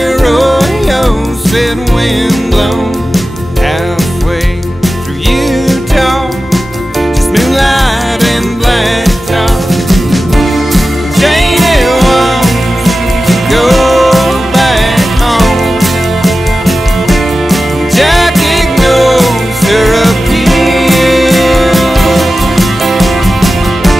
arroyos said wind blown.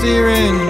steering.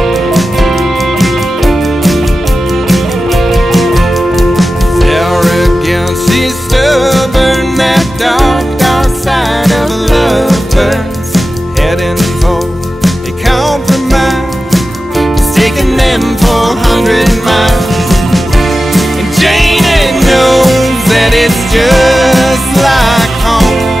Just like home.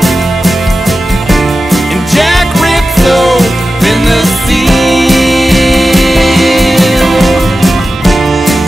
And Jack rips open the seal.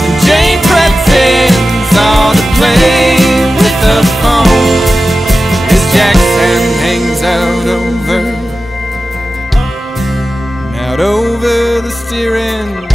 And Jane pretends all to play with phone as hangs out over, out over the steering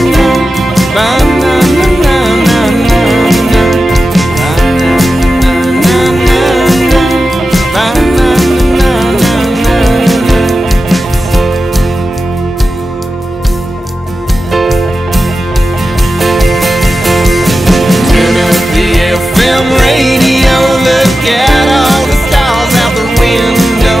FM radio, look at all the stars out the window.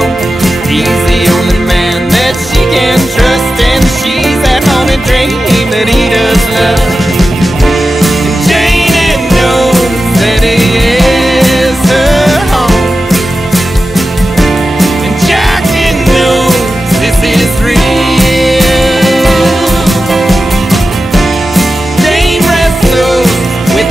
He's the only man that she can trust, and she's that haunted dream that he does love.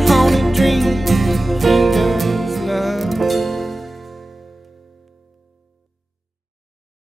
He's